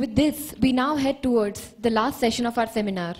With this, we now head towards the last session of our seminar.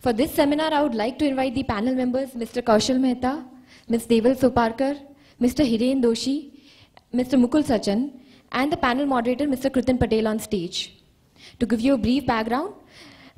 For this seminar, I would like to invite the panel members, Mr. Kaushal Mehta, Ms. Deval Soparkar, Mr. Hiren Doshi, Mr. Mukul Sachan, and the panel moderator, Mr. Kritin Patel on stage. To give you a brief background,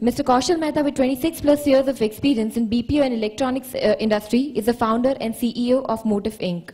Mr. Kaushal Mehta, with 26 plus years of experience in BPO and electronics uh, industry, is the founder and CEO of Motif Inc.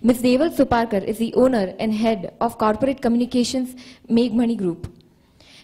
Ms. Deval Soparkar is the owner and head of corporate communications Meghmani Group.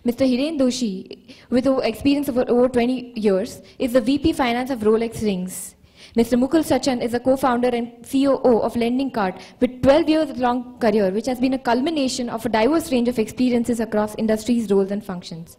Mr. Hiren Doshi, with experience of over 20 years, is the VP Finance of Rolex Rings. Mr. Mukul Sachan is a co-founder and COO of Lendingkart with 12 years long career, which has been a culmination of a diverse range of experiences across industries, roles, and functions.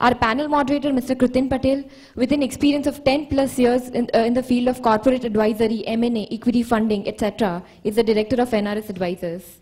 Our panel moderator, Mr. Kritin Patel, with an experience of 10 plus years in, uh, in the field of corporate advisory, M&A, equity funding, etc., is the director of NRS Advisors.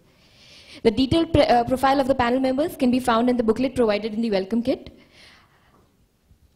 The detailed uh, profile of the panel members can be found in the booklet provided in the welcome kit.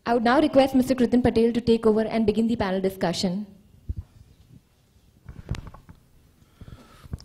I would now request Mr. Kritin Patel to take over and begin the panel discussion.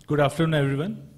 Good afternoon, everyone.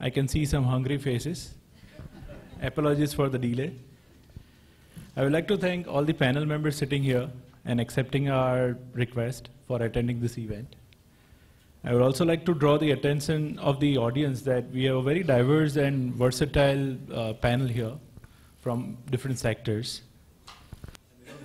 I can see some hungry faces. Apologies for the delay. I would like to thank all the panel members sitting here and accepting our request for attending this event. I would also like to draw the attention of the audience that we have a very diverse and versatile uh, panel here from different sectors.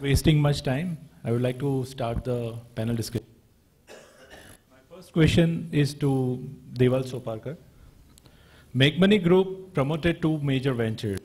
Wasting much time, I would like to start the panel discussion. My first question is to Deval Soparkar. Meghmani Group promoted two major ventures.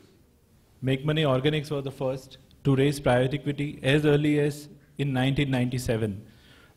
Meghmani Organics was the first to raise private equity as early as in 1997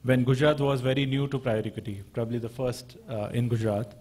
when Gujarat was very new to private equity, probably the first uh, in Gujarat.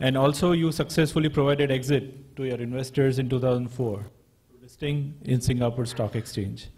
And also you successfully provided exit to your investors in 2004, listing in Singapore Stock Exchange.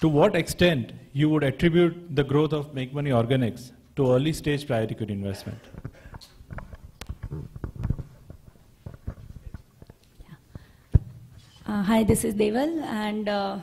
To what extent you would attribute the growth of Meghmani Organics to early stage private equity investment? Uh, hi, this is Deval, and uh,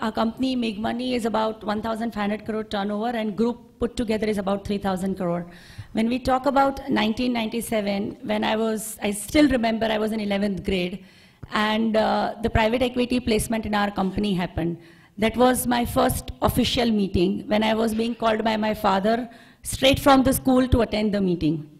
our company, Meghmani, is about 1,500 crore turnover, and group put together is about 3,000 crore. When we talk about 1997, when I was, I still remember I was in 11th grade, and uh, the private equity placement in our company happened. That was my first official meeting when I was being called by my father straight from the school to attend the meeting.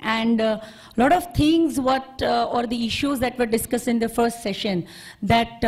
And a uh, lot of things what, uh, or the issues that were discussed in the first session that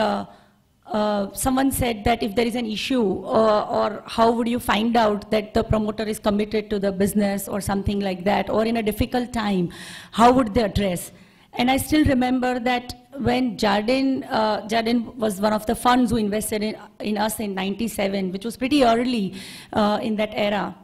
uh, uh, someone said that if there is an issue or, or, how would you find out that the promoter is committed to the business or something like that or in a difficult time how would they address? And i still remember that when Jardine, uh, Jardine was one of the funds who invested in, in us in 97 which was pretty early uh, in that era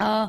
uh,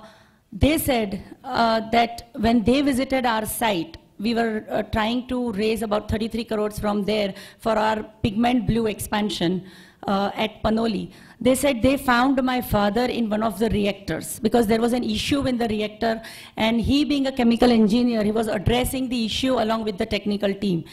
they said uh, that when they visited our site, we were uh, trying to raise about 33 crores from there for our pigment blue expansion uh, at Panoli. They said they found my father in one of the reactors because there was an issue in the reactor and he being a chemical engineer, he was addressing the issue along with the technical team.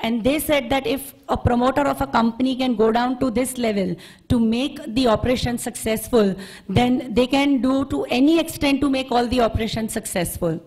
And they said that if a promoter of a company can go down to this level to make the operation successful, then they can do to any extent to make all the operations successful.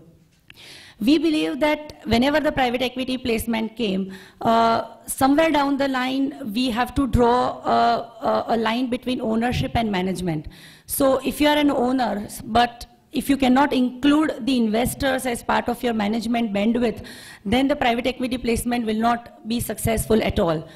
We believe that whenever the private equity placement came, uh, somewhere down the line, we have to draw a, a, a line between ownership and management. So if you are an owner, but if you cannot include the investors as part of your management bandwidth, then the private equity placement will not be successful at all.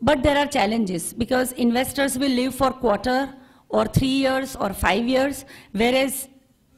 But there are challenges because investors will live for quarter or three years or five years, whereas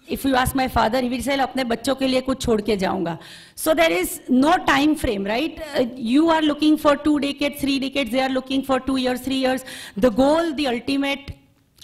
if you ask my father, he will say, अपने बच्चों के लिए कुछ छोड़ के जाऊंगा. So there is no time frame, right? Uh, you are looking for two decades, three decades, they are looking for two years, three years. The goal, the ultimate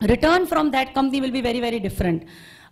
return from that company will be very, very different.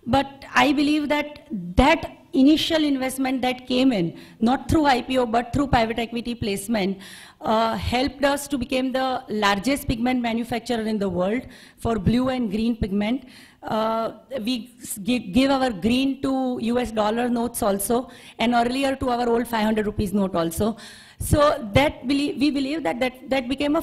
But I believe that that initial investment that came in, not through IPO, but through private equity placement, uh, helped us to become the largest pigment manufacturer in the world for blue and green pigment. Uh, we give our green to US dollar notes also, and earlier to our old 500 rupees note also. So that we believe that, that that became a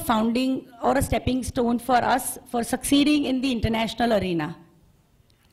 founding or a stepping stone for us for succeeding in the international arena.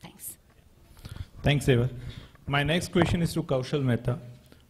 Thanks. Thanks, Eva. My next question is to Kaushal Mehta.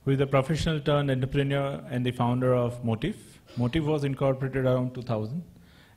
who is a professional turned entrepreneur and the founder of Motif. Motif was incorporated around 2000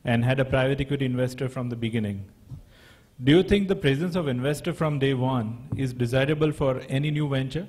and had a private equity investor from the beginning. Do you think the presence of investor from day one is desirable for any new venture?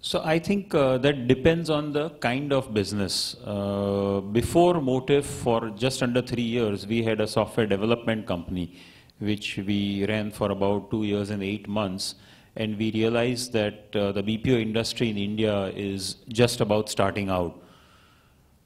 So I think uh, that depends on the kind of business. Uh, before Motif, for just under three years, we had a software development company, which we ran for about two years and eight months. And we realized that uh, the BPO industry in India is just about starting out.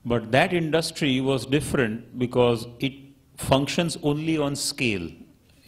But that industry was different because it functions only on scale.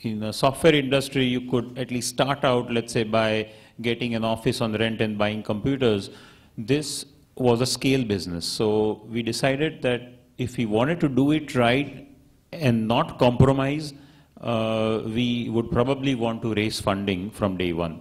In the software industry, you could at least start out, let's say, by getting an office on rent and buying computers. This was a scale business. So we decided that if we wanted to do it right and not compromise, uh, we would probably want to raise funding from day one.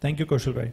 Thank you, Kaushal Bhai.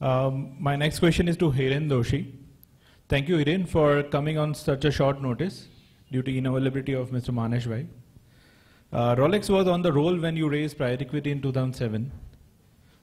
Um, my next question is to Hiren Doshi. Thank you, Hiren, for coming on such a short notice due to inavailability of Mr. Manesh Bhai. Uh, Rolex was on the roll when you raised private equity in 2007,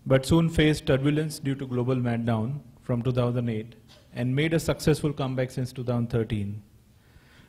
but soon faced turbulence due to global meltdown from 2008 and made a successful comeback since 2013.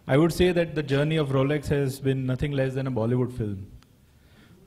I would say that the journey of Rolex has been nothing less than a Bollywood film,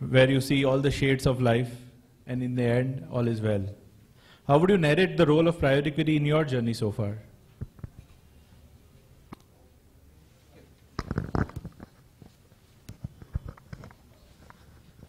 where you see all the shades of life and in the end, all is well. How would you narrate the role of equity in your journey so far?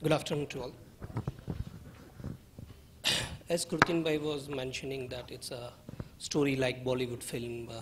Good afternoon to all. As Krutin Bhai was mentioning that it's a story like Bollywood film, uh,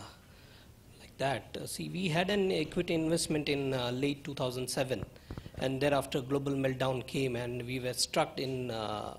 like that. Uh, see, we had an equity investment in uh, late 2007, and thereafter global meltdown came, and we were struck in, uh,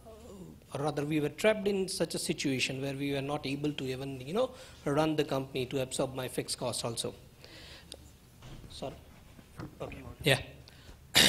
or rather, we were trapped in such a situation where we were not able to even, you know, run the company to absorb my fixed cost also. Sorry. Okay. Yeah.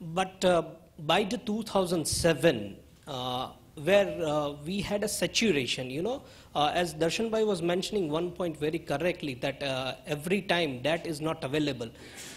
but uh, by the 2007 uh, where uh, we had a saturation you know? Uh, as darshan bhai was mentioning one point very correctly that uh, every time that is not available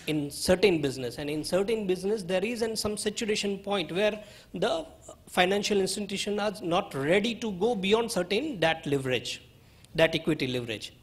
in certain business. And in certain business there is an some saturation point where the financial institution are not ready to go beyond certain that leverage that equity leverage.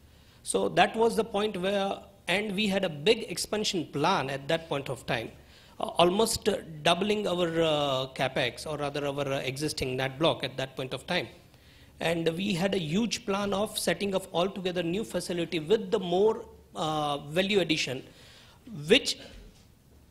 So that was the point where and we had a big expansion plan at that point of time almost uh, doubling our uh, capex or rather our existing net block at that point of time. And we had a huge plan of setting up altogether new facility with the more value addition, which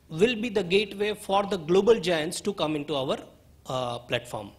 will be the gateway for the global giants to come into our uh, platform.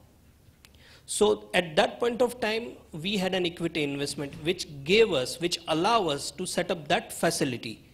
So at that point of time, we had an equity investment which gave us, which allow us to set up that facility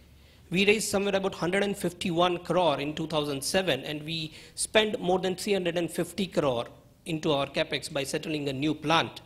we raised somewhere about 151 crore in 2007 and we spent more than 350 crore into our capex by settling a new plant.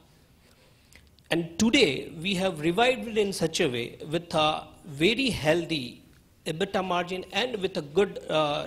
And today we have revived it in such a way with a very healthy EBITDA margin and with a good uh,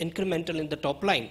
incremental in the top line.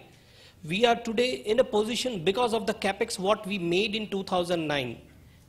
We are today in a position because of the capex what we made in 2009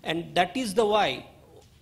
and that is the why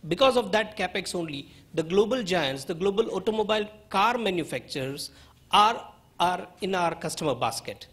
because of that capex only the global giants, the global automobile car manufacturers are, are in our customer basket.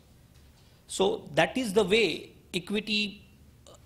So that is the way equity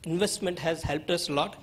investment has helped us a lot.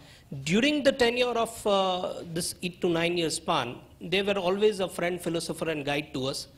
During the tenure of uh, this eight to nine year span, they were always a friend, philosopher, and guide to us.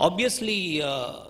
Obviously, uh,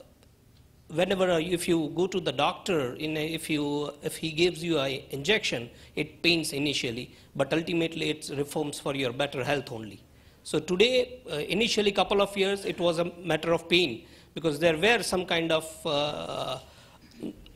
whenever uh, if you go to the doctor, a, if, you, if he gives you an injection, it pains initially, but ultimately it reforms for your better health only. So today, uh, initially couple of years, it was a matter of pain because there were some kind of, uh,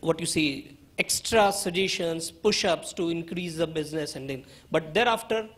what you see, extra suggestions, push-ups to increase the business and then, but thereafter,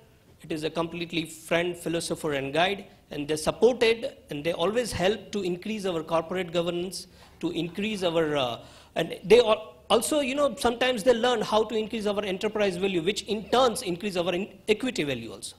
it is a completely friend, philosopher, and guide, and they supported and they always help to increase our corporate governance, to increase our, uh, and they also, you know, sometimes they learn how to increase our enterprise value, which in turns increase our equity value also.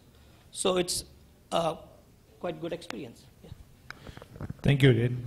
So it's uh, quite good experience. Yeah. Thank you, Red.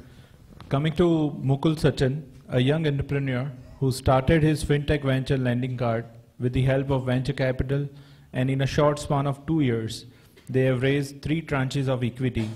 Coming to Mukul Sachan, a young entrepreneur who started his fintech venture Lendingkart with the help of venture capital, and in a short span of two years, they have raised three tranches of equity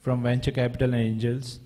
from venture capital and angels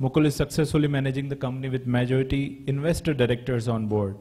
Mukul is successfully managing the company with majority investor directors on board.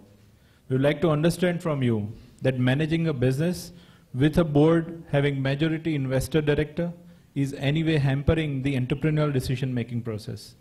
We would like to understand from you that managing a business with a board having majority investor director is anyway hampering the entrepreneurial decision making process.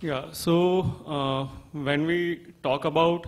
Yeah, so uh, when we talk about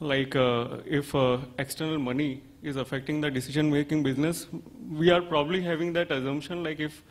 like uh, if uh, external money is affecting the decision making business, we are probably having that assumption like if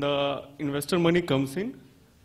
the investor money comes in,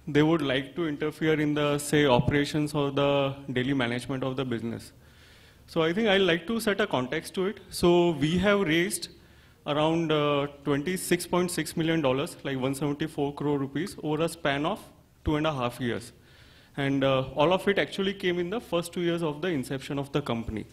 they would like to interfere in the say operations or the daily management of the business. So I think I'd like to set a context to it. So we have raised around uh, $26.6 million, like 174 crore rupees, over a span of two and a half years. And uh, all of it actually came in the first two years of the inception of the company.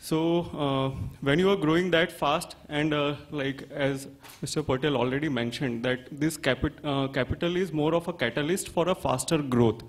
So uh, when you are growing that fast, and uh, like as Mr. Patel already mentioned, that this capi uh, capital is more of a catalyst for a faster growth.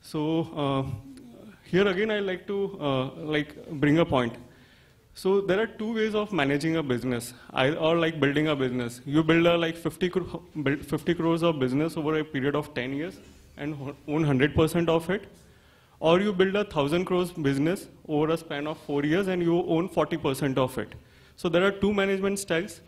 So here again, I like to like bring a point. So there are two ways of managing a business, or like building a business. You build a like 50, cro 50 crores of business over a period of 10 years and own 100% of it, or you build a 1000 crores business over a span of four years and you own 40% of it. So there are two management styles.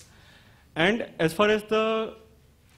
And as far as the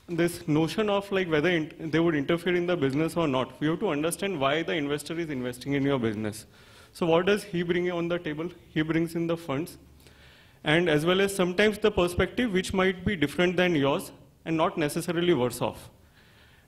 this notion of like whether they would interfere in the business or not, we have to understand why the investor is investing in your business. So what does he bring on the table? He brings in the funds and as well as sometimes the perspective which might be different than yours and not necessarily worse off.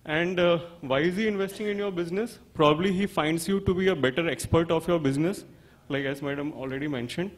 And uh, why is he investing in your business? Probably he finds you to be a better expert of your business, like as madam already mentioned.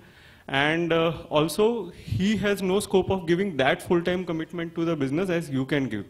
And uh, also, he has no scope of giving that full-time commitment to the business as you can give.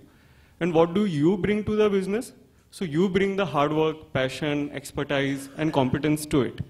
And what do you bring to the business? So you bring the hard work, passion, expertise, and competence to it.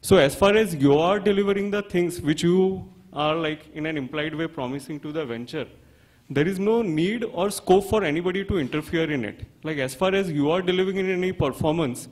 So as far as you are delivering the things which you are like in an implied way promising to the venture, there is no need or scope for anybody to interfere in it. Like as far as you are delivering in any performance,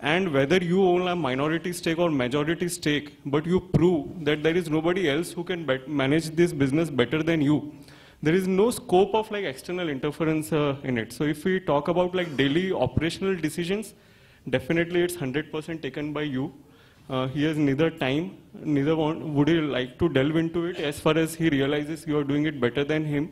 and whether you own a minority stake or majority stake, but you prove that there is nobody else who can manage this business better than you, there is no scope of like external interference uh, in it. So if we talk about like daily operational decisions, definitely it's 100% taken by you. Uh, he has neither time, neither want, would he like to delve into it as far as he realizes you are doing it better than him.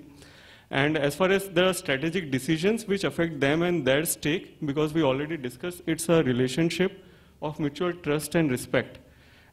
And as far as the strategic decisions which affect them and their stake, because we already discussed, it's a relationship of mutual trust and respect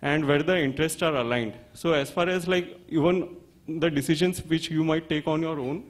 and where the interests are aligned. So as far as like even the decisions which you might take on your own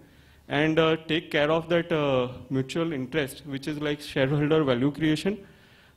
and uh, take care of that uh, mutual interest, which is like shareholder value creation.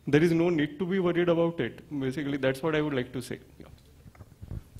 There is no need to be worried about it. Basically, that's what I would like to say. Yeah.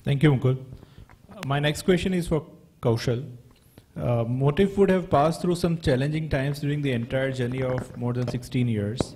Thank you, Mukul. Uh, my next question is for Kaushal. Uh, Motif would have passed through some challenging times during the entire journey of more than 16 years.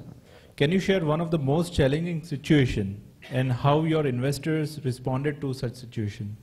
Can you share one of the most challenging situation and how your investors responded to such situation?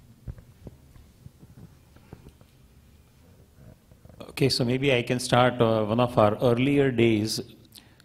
Okay, so maybe I can start uh, one of our earlier days.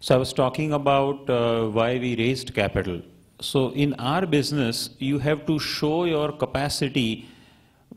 So I was talking about uh, why we raised capital. So in our business, you have to show your capacity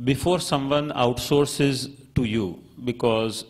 before someone outsources to you because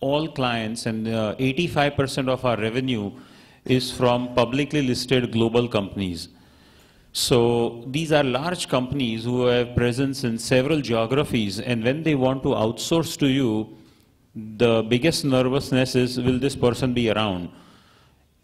all clients and 85% uh, of our revenue is from publicly listed global companies. So these are large companies who have presence in several geographies and when they want to outsource to you, the biggest nervousness is will this person be around?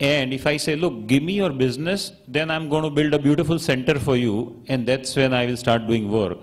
And if I say, look, give me your business, then I'm going to build a beautiful center for you, and that's when I will start doing work.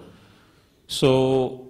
So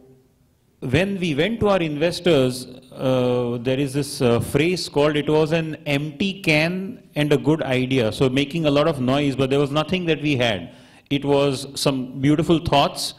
when we went to our investors, uh, there is this uh, phrase called it was an empty can and a good idea. So making a lot of noise, but there was nothing that we had. It was some beautiful thoughts,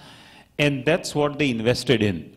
and that's what they invested in.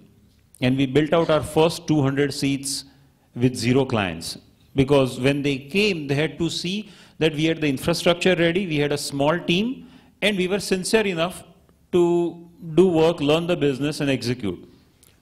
And we built out our first 200 seats with zero clients. Because when they came, they had to see that we had the infrastructure ready, we had a small team, and we were sincere enough to do work, learn the business, and execute.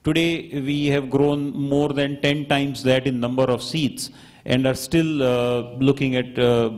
Today, we have grown more than 10 times that in number of seats and are still uh, looking at uh,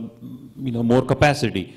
you know, more capacity.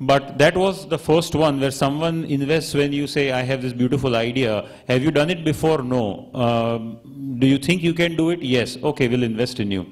But that was the first one where someone invests when you say, I have this beautiful idea. Have you done it before? No. Um, do you think you can do it? Yes. Okay, we'll invest in you.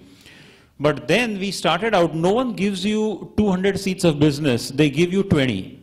But then we started out, no one gives you 200 seats of business, they give you 20.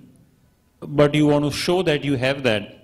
But you want to show that you have that.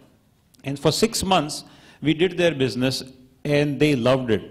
And for six months, we did their business and they loved it.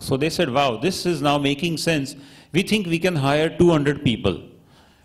So they said, wow, this is now making sense. We think we can hire 200 people.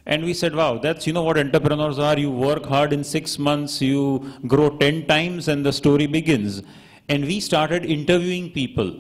And we said, wow, that's, you know what entrepreneurs are. You work hard in six months, you grow 10 times and the story begins. And we started interviewing people.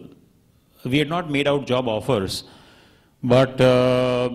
We had not made out job offers. But uh,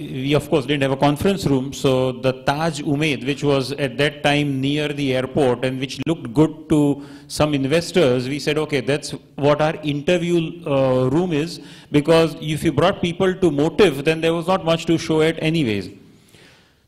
we of course didn't have a conference room, so the Taj Umaid, which was at that time near the airport and which looked good to some investors, we said, okay, that's what our interview uh, room is, because if you brought people to Motif, then there was not much to show it anyways.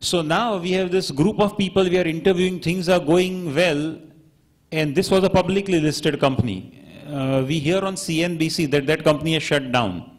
So now we have this group of people we are interviewing, things are going well, and this was a publicly listed company. Uh, we hear on CNBC that that company has shut down.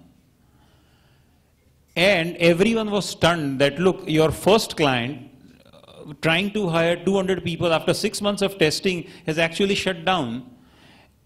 And everyone was stunned that, look, your first client, uh, trying to hire 200 people after six months of testing, has actually shut down.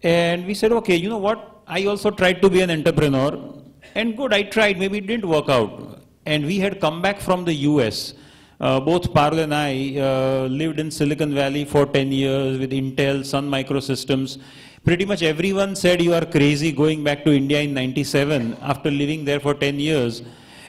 And we said, okay, you know what? I also tried to be an entrepreneur. And good, I tried. Maybe it didn't work out. And we had come back from the US. Uh, both Parul and I uh, lived in Silicon Valley for 10 years with Intel, Sun Microsystems. Pretty much everyone said you are crazy going back to India in 97 after living there for 10 years.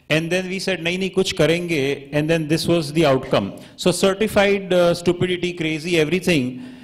And then we said, nahi, nahi, kuch karenge. And then this was the outcome. So certified uh, stupidity, crazy, everything.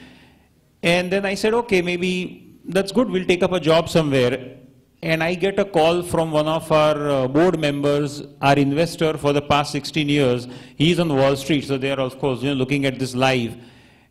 And then I said, okay, maybe that's good. We'll take up a job somewhere. And I get a call from one of our uh, board members, our investor for the past 16 years. He's on Wall Street, so they are, of course, you know, looking at this live.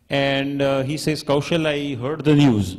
And uh, he says, Kaushal, I heard the news.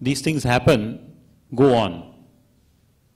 These things happen. Go on.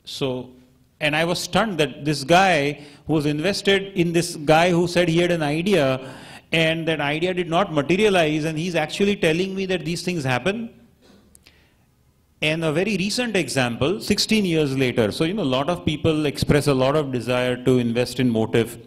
So and I was stunned that this guy who was invested in this guy who said he had an idea and that idea did not materialize and he's actually telling me that these things happen. And a very recent example, 16 years later, so you know, a lot of people express a lot of desire to invest in Motif.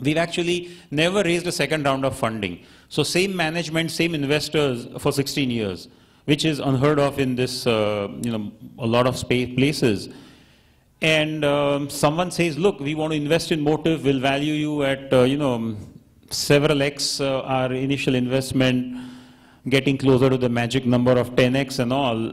We've actually never raised a second round of funding. So same management, same investors for 16 years, which is unheard of in this, uh, you know, a lot of space places and um, someone says, look, we want to invest in Motif, we'll value you at, uh, you know, several X uh, our initial investment, getting closer to the magic number of 10X and all.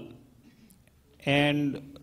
And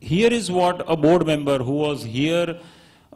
here is what a board member who was here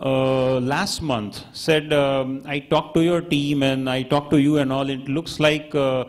uh, last month said, um, I talked to your team and I talked to you and all, it looks like uh,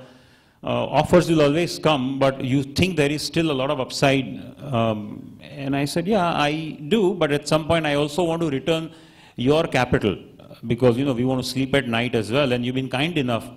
offers will always come, but you think there is still a lot of upside. Um, and I said, yeah, I do, but at some point I also want to return your capital because, you know, we want to sleep at night as well, and you've been kind enough.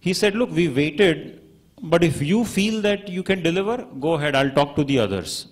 He said, look, we waited, but if you feel that you can deliver, go ahead, I'll talk to the others.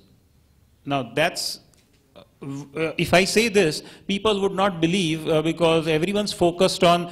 Now that's, uh, if I say this, people would not believe uh, because everyone's focused on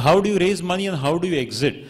how do you raise money and how do you exit.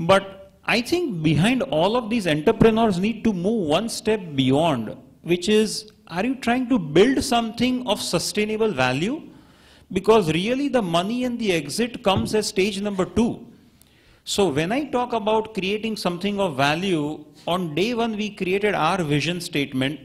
But I think behind all of these entrepreneurs need to move one step beyond, which is, are you trying to build something of sustainable value? Because really the money and the exit comes as stage number two. So when I talk about creating something of value, on day one we created our vision statement,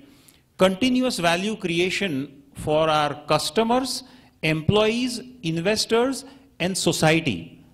continuous value creation for our customers, employees, investors, and society.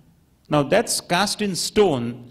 Now that's cast in stone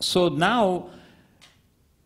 so now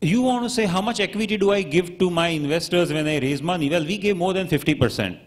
you want to say how much equity do I give to my investors when I raise money? Well, we gave more than 50%.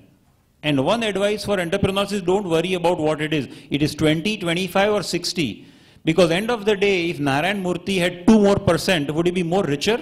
And one advice for entrepreneurs is don't worry about what it is. It is 20, 25 or 60. Because end of the day, if Narayan Murthy had 2 more percent, would he be more richer?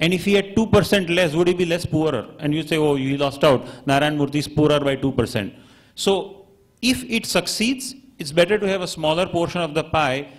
And if he had 2% less, would he be less poorer? And you say, oh, you lost out. Narayan Murthy is poorer by 2%. So if it succeeds, it's better to have a smaller portion of the pie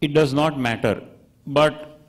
it does not matter. But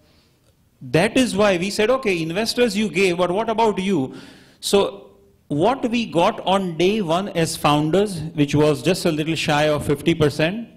that is why we said, okay, investors you gave, but what about you? So what we got on day one as founders, which was just a little shy of 50%,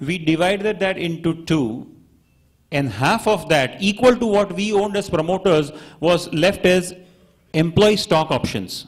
we divided that into two, and half of that, equal to what we owned as promoters, was left as employee stock options.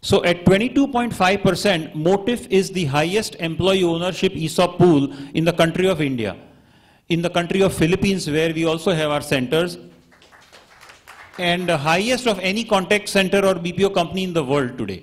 So at 22.5%, Motif is the highest employee ownership ESOP pool in the country of India. In the country of Philippines, where we also have our centers, and the highest of any contact center or BPO company in the world today.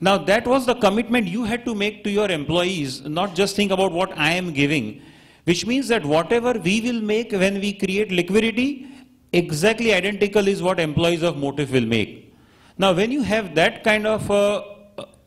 Now that was the commitment you had to make to your employees, not just think about what I am giving, which means that whatever we will make when we create liquidity, exactly identical is what employees of Motif will make. Now when you have that kind of uh,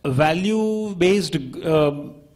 value-based uh,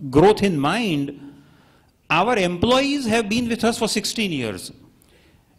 growth in mind, our employees have been with us for 16 years.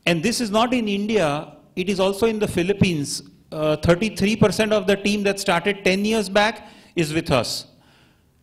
And this is not in India, it is also in the Philippines. 33% uh, of the team that started 10 years back is with us.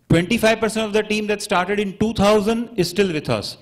25% of the team that started in 2000 is still with us.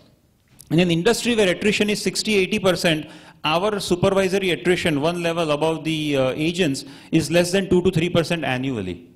In an industry where attrition is 60, 80%, our supervisory attrition, one level above the uh, agents, is less than 2 to 3% annually.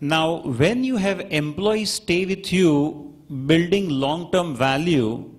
Now, when you have employees stay with you, building long-term value,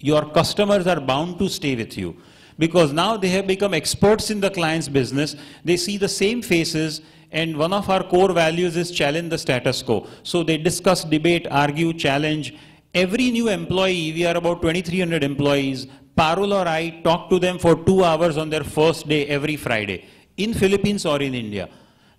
your customers are bound to stay with you because now they have become experts in the client's business. They see the same faces and one of our core values is challenge the status quo. So they discuss, debate, argue, challenge. Every new employee, we are about 2,300 employees, Parul or I talk to them for two hours on their first day every Friday, in Philippines or in India.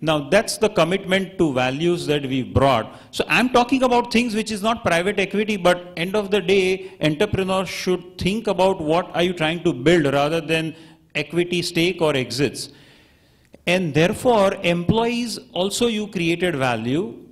Now that's the commitment to values that we've brought. So I'm talking about things which is not private equity, but end of the day, entrepreneurs should think about what are you trying to build rather than equity stake or exits. And therefore, employees also you created value.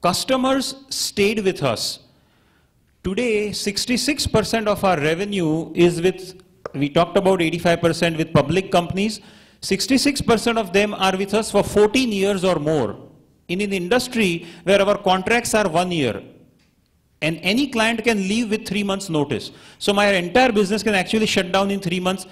Customers stayed with us. Today, 66% of our revenue is with, we talked about 85% with public companies, 66% of them are with us for 14 years or more. In an industry where our contracts are one year, and any client can leave with three months notice. So my entire business can actually shut down in three months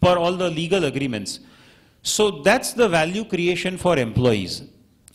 per all the legal agreements. So that's the value creation for employees.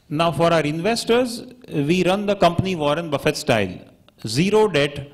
Now for our investors, we run the company Warren Buffett style. Zero debt.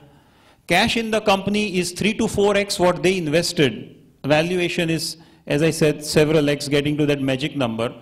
Cash in the company is 3 to 4x what they invested. Valuation is as I said, several X getting to that magic number.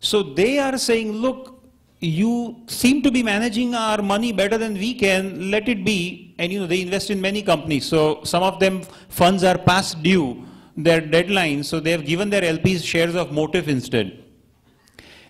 So they are saying, look, you seem to be managing our money better than we can, let it be. And you know, they invest in many companies. So some of them funds are past due, their deadline, so they have given their LPs shares of Motif instead.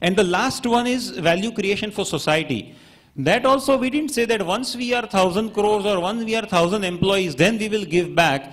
And the last one is value creation for society. That also we didn't say that once we are 1000 crores or once we are 1000 employees, then we will give back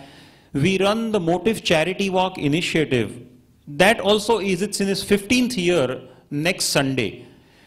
we run the Motif Charity Walk initiative. That also is it's in its 15th year next Sunday,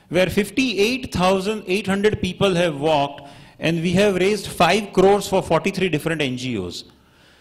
where 58,800 people have walked and we have raised 5 crores for 43 different NGOs.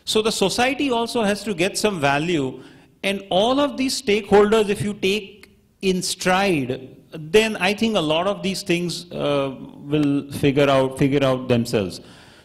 So the society also has to get some value and all of these stakeholders, if you take in stride, then I think a lot of these things uh, will figure out, figure out themselves.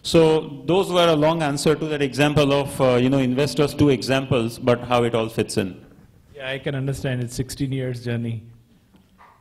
So those were a long answer to that example of, uh, you know, investors, two examples, but how it all fits in. Yeah, I can understand. It's 16 years journey.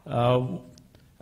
Uh,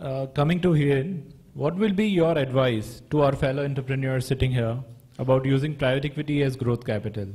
uh, coming to here, what will be your advice to our fellow entrepreneurs sitting here about using private equity as growth capital?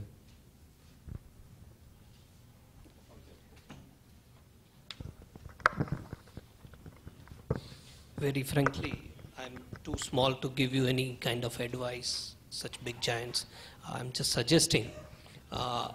Very frankly, too small to give you any kind of advice, such big giants. I'm just suggesting uh,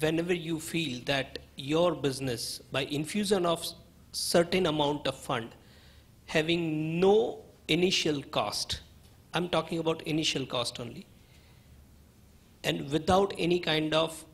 whenever you feel that your business, by infusion of certain amount of fund, having no initial cost, I'm talking about initial cost only, and without any kind of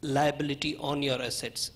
liability on your assets,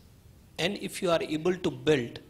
and if you are able to build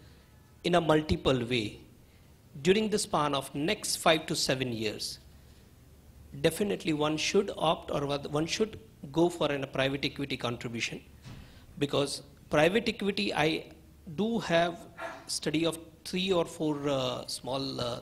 in a multiple way, during the span of next five to seven years, definitely one should opt or one should go for a private equity contribution because private equity, I do have study of three or four uh, small uh,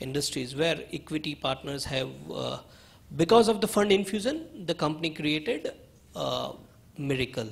industries where equity partners have, uh, because of the fund infusion, the company created a miracle.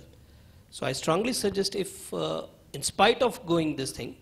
So I strongly suggest if, uh, in spite of going this thing,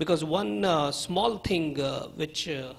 because one uh, small thing uh, which uh,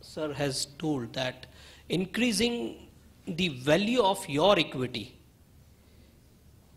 sir has told that increasing the value of your equity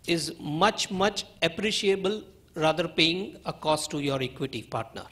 is much, much appreciable rather paying a cost to your equity partner.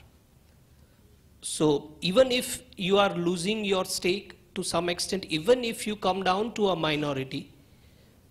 So even if you are losing your stake to some extent, even if you come down to a minority,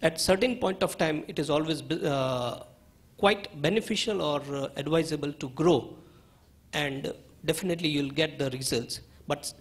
at certain point of time, it is always uh, quite beneficial or uh, advisable to grow, and definitely you'll get the results. But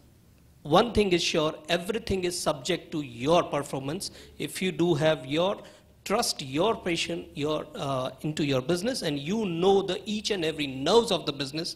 one thing is sure, everything is subject to your performance. If you do have your trust your patient your, uh, into your business and you know the each and every nerves of the business,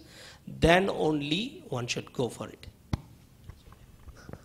then only one should go for it.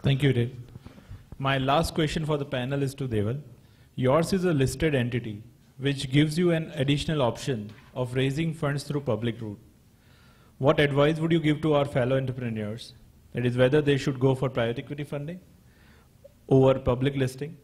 Thank you, Dave. My last question for the panel is to Deval. Yours is a listed entity, which gives you an additional option of raising funds through public route. What advice would you give to our fellow entrepreneurs? That is whether they should go for private equity funding over public listing?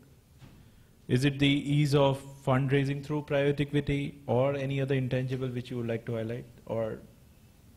Is it the ease of fundraising through private equity or any other intangible which you would like to highlight? Or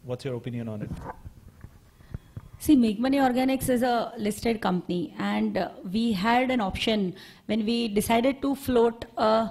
what's your opinion on it? See, Meghmani Organics is a listed company, and uh, we had an option when we decided to float a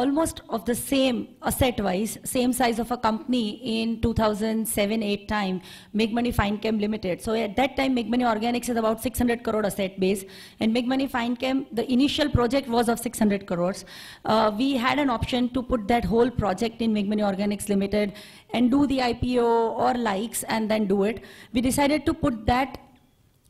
almost of the same asset wise, same size of a company in 2007-8 time, Meghmani Finechem Limited. So at that time, Meghmani Organics is about 600 crore asset base, and Meghmani Finechem, the initial project was of 600 crores. Uh, we had an option to put that whole project in Meghmani Organics Limited and do the IPO or likes and then do it. We decided to put that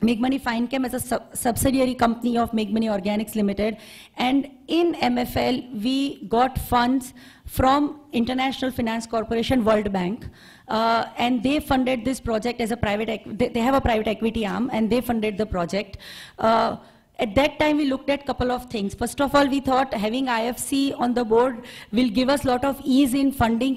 Meghmani Finechem as a sub subsidiary company of Meghmani Organics Limited. And in MFL, we got funds from International Finance Corporation, World Bank. Uh, and they funded this project as a private, they, they, have a private equity arm, and they funded the project. Uh, at that time, we looked at a couple of things. First of all, we thought having IFC on the board will give us a lot of ease in funding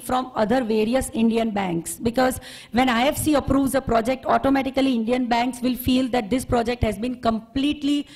from other various Indian banks. Because when IFC approves a project, automatically Indian banks will feel that this project has been completely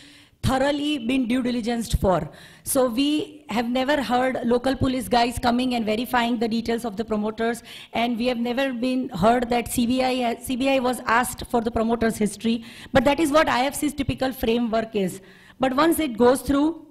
thoroughly been due diligenced for. So we have never heard local police guys coming and verifying the details of the promoters, and we have never been heard that CBI, CBI was asked for the promoter's history, but that is what IFC's typical framework is. But once it goes through,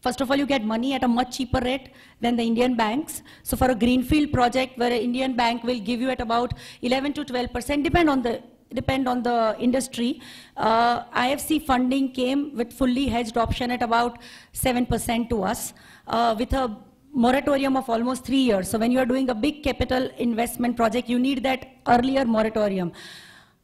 First of all, you get money at a much cheaper rate than the Indian banks. So for a greenfield project where an Indian bank will give you at about 11 to 12 percent, depend on the depend on the industry. Uh, IFC funding came with fully hedged option at about 7% to us uh, with a moratorium of almost three years. So when you are doing a big capital investment project, you need that earlier moratorium.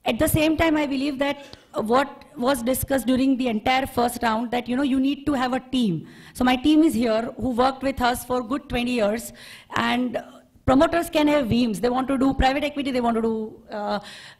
At the same time, I believe that what was discussed during the entire first round that you know you need to have a team. So my team is here who worked with us for good 20 years and Promoters can have VIMs. They want to do private equity, they want to do uh,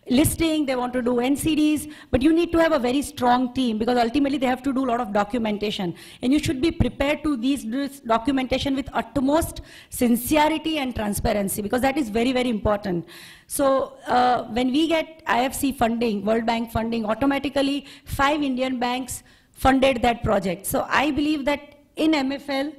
listing, they want to do NCDs, but you need to have a very strong team because ultimately they have to do a lot of documentation. And you should be prepared to these documentation with utmost sincerity and transparency because that is very, very important. So uh, when we get IFC funding, World Bank funding, automatically five Indian banks funded that project. So I believe that in MFL,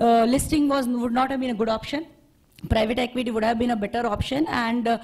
uh, listing was, would not have been a good option private equity would have been a better option and uh,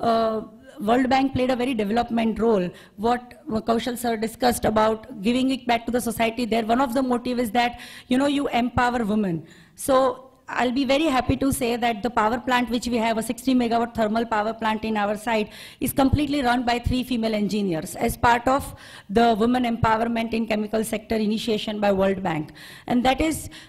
uh, World Bank played a very development role. What Kaushal sir discussed about giving it back to the society there, one of the motive is that, you know, you empower women. So I'll be very happy to say that the power plant which we have, a 60 megawatt thermal power plant in our site, is completely run by three female engineers as part of the women empowerment in chemical sector initiation by World Bank. And that is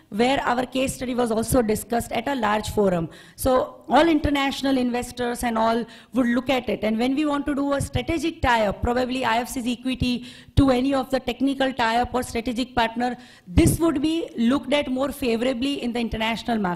where our case study was also discussed at a large forum. So all international investors and all would look at it. And when we want to do a strategic tie-up, probably IFC's equity to any of the technical tie-up or strategic partner, this would be looked at more favorably in the international market.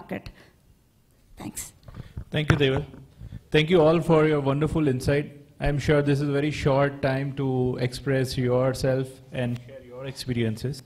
Thanks. Thank you, Deval. Thank you all for your wonderful insight. I'm sure this is a very short time to express yourself and share your experiences.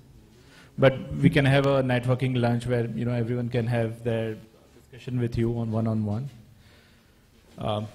But we can have a networking lunch where you know everyone can have their discussion with you on one-on-one. Um,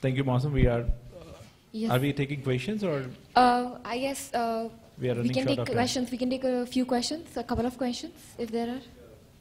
thank you, Mausam. We are. Yes. Are we taking questions or? Uh, I guess uh, we, we can take questions. We can take a few questions, a couple of questions, if there are.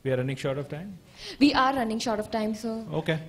We are running short of time. We are running short of time, so. Okay.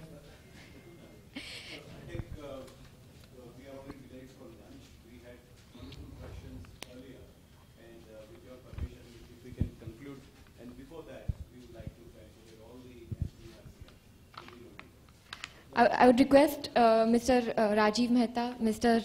I, I would request uh, Mr. Uh, Rajiv Mehta, Mr.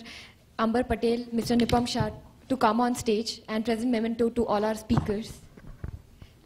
Amber Patel, Mr. Nipam Shah to come on stage and present memento to all our speakers.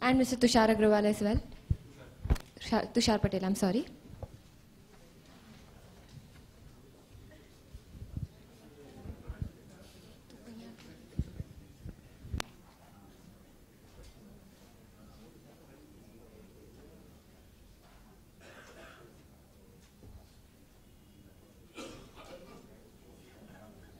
And Mr. Tushar Agrawal as well. Tushar, Patel, I'm sorry.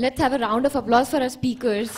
Let's have a round of applause for our speakers.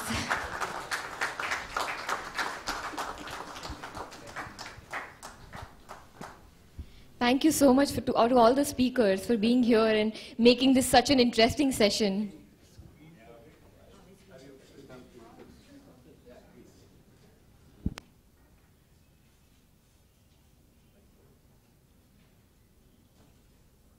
Thank you so much for, to, to all the speakers for being here and making this such an interesting session.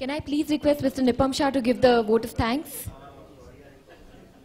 Can I please request Mr. Nipam Shah to give the vote of thanks?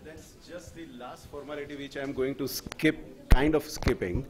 That's just the last formality which I'm going to skip, kind of skipping.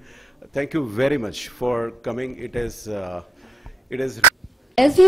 Thank you very much for coming. It is, uh, it is. As you